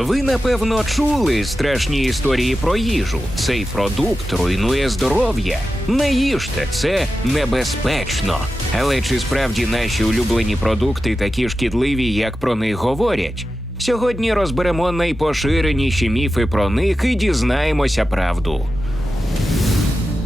Ви напевно чули страшні історії про їжу. Цей продукт руйнує здоров'я. Не їжте, це небезпечно. Але чи справді наші улюблені продукти такі шкідливі, як про них говорять? Сьогодні розберемо найпоширеніші міфи про них і дізнаємося правду.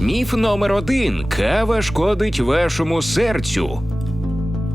Міф номер один: кава шкодить вашому серцю.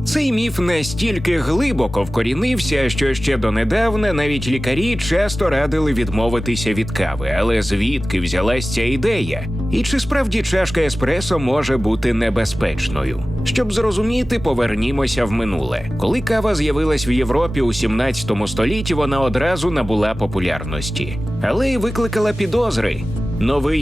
Цей міф настільки глибоко вкорінився, що ще донедавна навіть лікарі часто радили відмовитися від кави. Але звідки взялась ця ідея? І чи справді чашка еспресо може бути небезпечною? Щоб зрозуміти, повернімося в минуле. Коли кава з'явилась в Європі у 17 столітті, вона одразу набула популярності, але й викликала підозри. Новий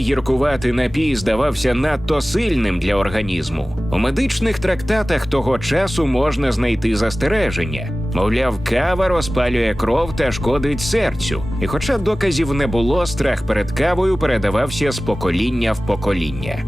гіркуватий напій здавався надто сильним для організму. У медичних трактатах того часу можна знайти застереження. Мовляв, кава розпалює кров та шкодить серцю. І хоча доказів не було, страх перед кавою передавався з покоління в покоління.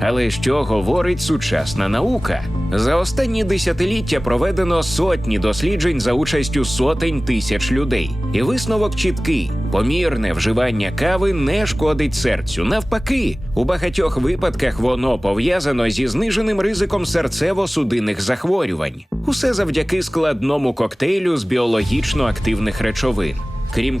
Але що говорить сучасна наука? За останні десятиліття проведено сотні досліджень за участю сотень тисяч людей. І висновок чіткий: помірне вживання кави не шкодить серцю. Навпаки, у багатьох випадках воно пов'язано зі зниженим ризиком серцево-судинних захворювань. Усе завдяки складному коктейлю з біологічно активних речовин. Крім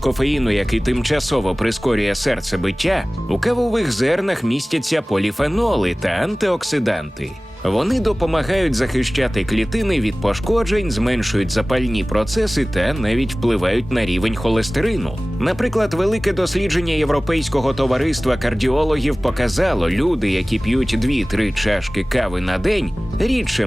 кофеїну, який тимчасово прискорює серцебиття, у кавових зернах містяться поліфеноли та антиоксиданти. Вони допомагають захищати клітини від пошкоджень, зменшують запальні процеси та навіть впливають на рівень холестерину. Наприклад, велике дослідження Європейського товариства кардіологів показало, люди, які п'ють 2-3 чашки кави на день, рідше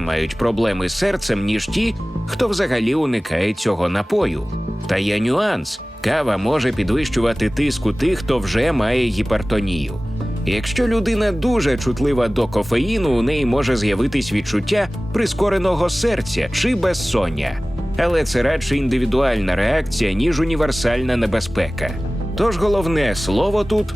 мають проблеми з серцем, ніж ті, хто взагалі уникає цього напою. Та є нюанс: кава може підвищувати тиск у тих, хто вже має гіпертонію. Якщо людина дуже чутлива до кофеїну, у неї може з'явитись відчуття прискореного серця чи безсоння. Але це радше індивідуальна реакція, ніж універсальна небезпека. Тож головне слово тут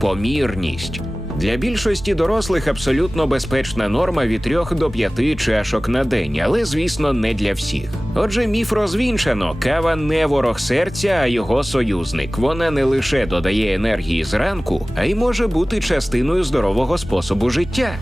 помірність. Для більшості дорослих абсолютно безпечна норма від 3 до 5 чашок на день, але звісно не для всіх. Отже, міф розвінчано: кава не ворог серця, а його союзник. Вона не лише додає енергії зранку, а й може бути частиною здорового способу життя.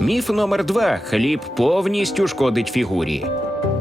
Міф номер два: хліб повністю шкодить фігурі.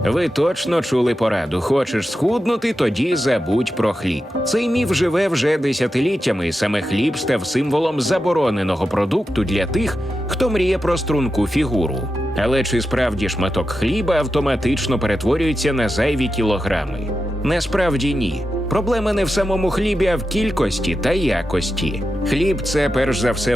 Ви точно чули пораду. Хочеш схуднути, тоді забудь про хліб. Цей міф живе вже десятиліттями. Саме хліб став символом забороненого продукту для тих, хто мріє про струнку фігуру. Але чи справді шматок хліба автоматично перетворюється на зайві кілограми? Насправді ні. Проблема не в самому хлібі, а в кількості та якості. Хліб це перш за все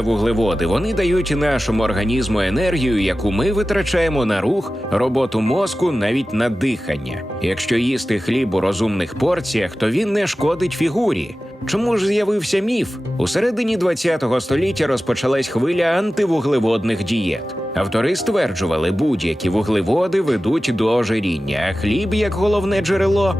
вуглеводи. Вони дають нашому організму енергію, яку ми витрачаємо на рух, роботу мозку, навіть на дихання. Якщо їсти хліб у розумних порціях, то він не шкодить фігурі. Чому ж з'явився міф? У середині ХХ століття розпочалась хвиля антивуглеводних дієт. Автори стверджували, будь-які вуглеводи ведуть до ожиріння, а хліб, як головне джерело,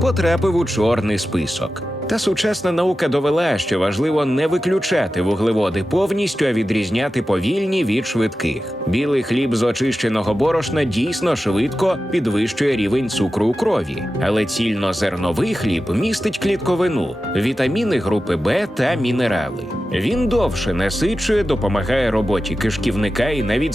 потрапив у чорний список. Та сучасна наука довела, що важливо не виключати вуглеводи повністю, а відрізняти повільні від швидких. Білий хліб з очищеного борошна дійсно швидко підвищує рівень цукру у крові, але цільнозерновий хліб містить клітковину, вітаміни групи Б та мінерали. Він довше насичує, допомагає роботі кишківника і навіть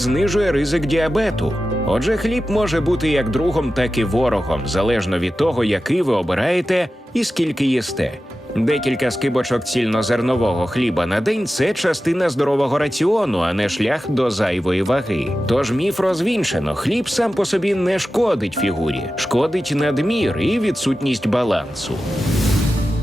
знижує ризик діабету. Отже, хліб може бути як другом, так і ворогом, залежно від того, який ви обираєте і скільки їсте. Декілька скибочок цільнозернового хліба на день це частина здорового раціону, а не шлях до зайвої ваги. Тож міф розвінчено: хліб сам по собі не шкодить фігурі, шкодить надмір і відсутність балансу.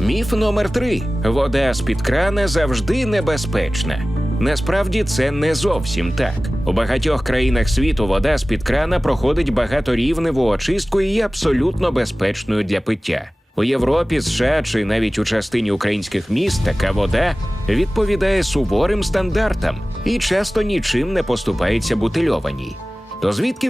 Міф номер три: вода з під крана завжди небезпечна. Насправді це не зовсім так. У багатьох країнах світу вода з під крана проходить багаторівневу очистку і є абсолютно безпечною для пиття. У Європі, США чи навіть у частині українських міст така вода відповідає суворим стандартам і часто нічим не поступається бутильованій. То звідки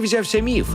взявся міф?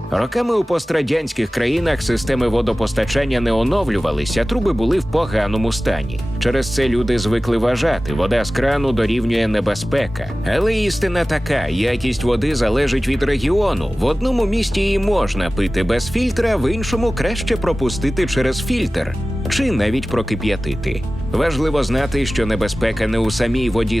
Роками у пострадянських країнах системи водопостачання не оновлювалися, труби були в поганому стані. Через це люди звикли вважати, вода з крану дорівнює небезпека. Але істина така: якість води залежить від регіону. В одному місті її можна пити без фільтра, в іншому краще пропустити через фільтр. чи навіть прокип'ятити. Важливо знати, що небезпека не у самій воді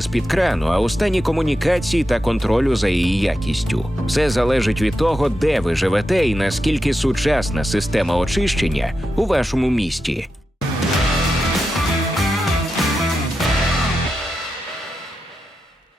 з-під крану, а у стані комунікації та контролю за її якістю. Все залежить від того, де ви живете і наскільки сучасна система очищення у вашому місті.